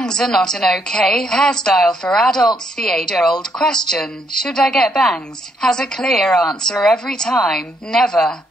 Bangs are not an okay hairstyle for adults. The age-old question, should I get bangs, has a clear answer every time, never.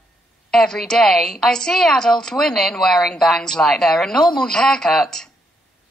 Every day, I see adult women wearing bangs like they're a normal haircut.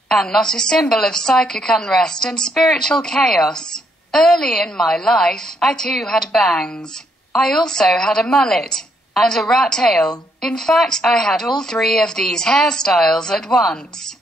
And not a symbol of psychic unrest and spiritual chaos. Early in my life, I too had bangs. I also had a mullet and a rat tail. In fact, I had all three of these hairstyles at once.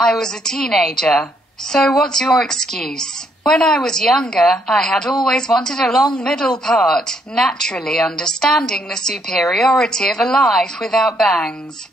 I was a teenager. So what's your excuse? When I was younger, I had always wanted a long middle part, naturally understanding the superiority of a life without bangs.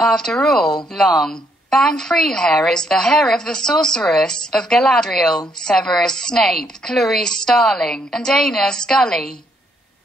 After all, long, bang-free hair is the hair of the sorceress, of Galadriel, Severus Snape, Clarice Starling, and Dana Scully.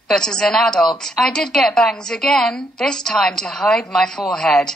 But as an adult, I did get bangs again, this time to hide my forehead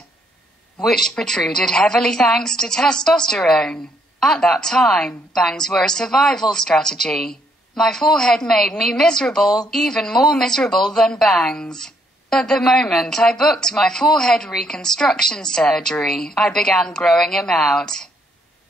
which protruded heavily thanks to testosterone. At that time, bangs were a survival strategy. My forehead made me miserable, even more miserable than bangs. At the moment I booked my forehead reconstruction surgery, I began growing them out.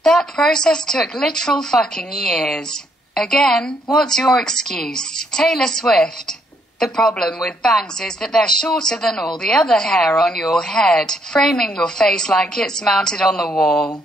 That process took literal fucking years. Again, what's your excuse? Taylor Swift. The problem with bangs is that they're shorter than all the other hair on your head, framing your face like it's mounted on the wall.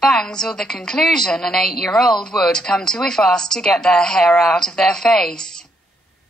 Bangs are the conclusion an eight-year-old would come to if asked to get their hair out of their face.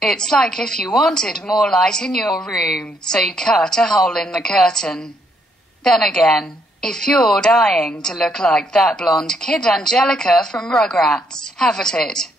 It's like if you wanted more light in your room, so you cut a hole in the curtain. Then again, if you're dying to look like that blonde kid Angelica from Rugrats, have at it.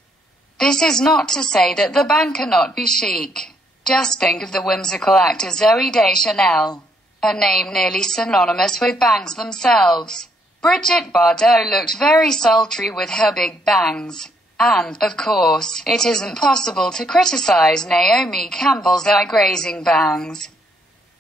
This is not to say that the bang cannot be chic. Just think of the whimsical actor Zooey Deschanel. A name nearly synonymous with bangs themselves. Brigitte Bardot looked very sultry with her big bangs. And, of course, it isn't possible to criticize Naomi Campbell's eye-grazing bangs.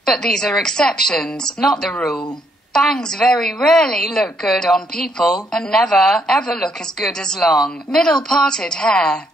But these are exceptions, not the rule. Bangs very rarely look good on people, and never, ever look as good as long, middle-parted hair.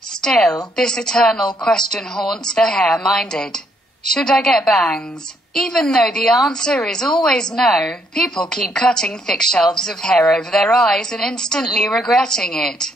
Still, this eternal question haunts the hair-minded. Should I get bangs? Even though the answer is always no, people keep cutting thick shelves of hair over their eyes and instantly regretting it.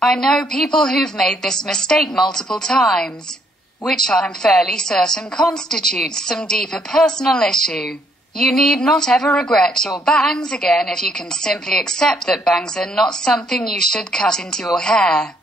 I know people who've made this mistake multiple times, which I'm fairly certain constitutes some deeper personal issue. You need not ever regret your bangs again if you can simply accept that bangs are not something you should cut into your hair.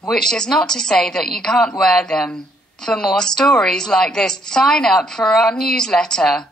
Which is not to say that you can't wear them. For more stories like this, sign up for our newsletter.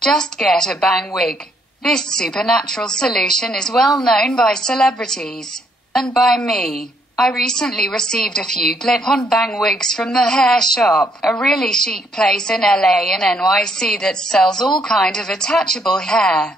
Just get a bang wig. This supernatural solution is well known by celebrities. And by me. I recently received a few clip-on bang wigs from the hair shop, a really chic place in LA and NYC that sells all kind of attachable hair.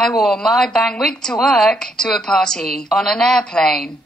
I wore my bang wig to work, to a party, on an airplane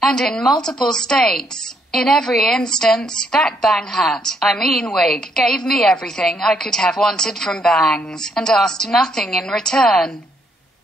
and in multiple states. In every instance, that bang hat, I mean wig, gave me everything I could have wanted from bangs, and asked nothing in return.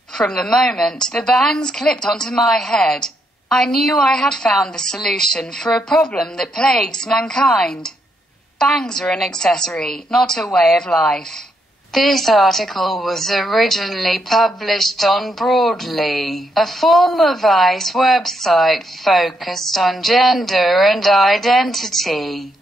From the moment the bangs clipped onto my head, I knew I had found the solution for a problem that plagues mankind. Bangs are an accessory, not a way of life. This article was originally published on Broadly, a former Vice website focused on gender and identity.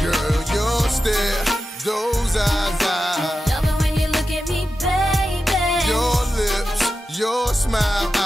Girl, smile.